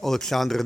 Олександр,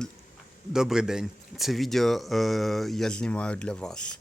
добрий день. Це відео е, я знімаю для вас.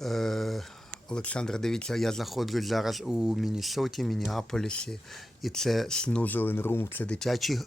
Е, Олександр, дивіться, я знаходжусь зараз у Міннесоті, Мінneаполісі, і це Снузелен Рум, це дитячий,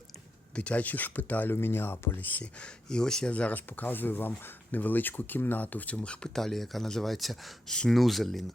дитячий шпиталь у Мінneаполісі. І ось я зараз показую вам невеличку кімнату в цьому шпиталі, яка називається Снузелін.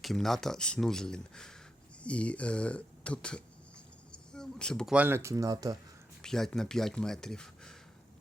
Кімната Снузелін. І е, тут це буквально кімната 5 на 5 метрів.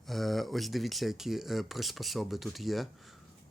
Е, ось дивіться, які е, приспособи тут є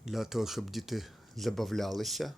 для того, щоб діти забавлялися.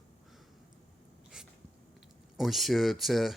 Ось е, це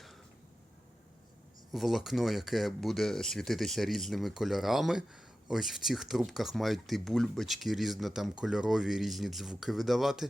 волокно, яке буде світитися різними кольорами. Ось в цих трубках мають ті бульбочки різно там кольорові, різні звуки видавати.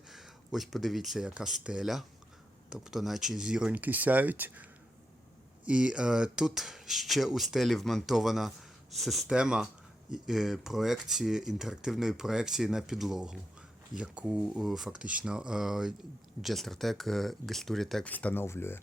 Ось подивіться, яка стеля. Тобто, наче зіроньки сяють. І е, тут ще у стелі вмонтована система е, проекції, інтерактивної проекції на підлогу, яку е, фактично Jestertech, е, Gesturitech встановлює.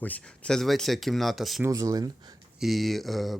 Ось це зветься кімната Снузелин. І е,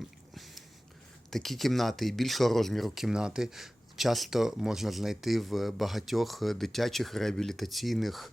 такі кімнати і більшого розміру кімнати часто можна знайти в багатьох дитячих реабілітаційних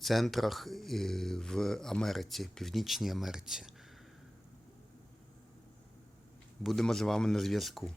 центрах е, в Америці, Північній Америці. Будемо з вами на зв'язку.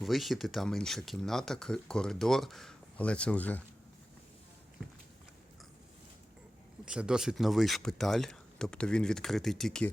Вихід і там інша кімната, коридор, але це вже це досить новий шпиталь, тобто він відкритий тільки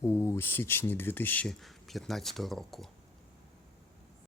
у січні 2015 року.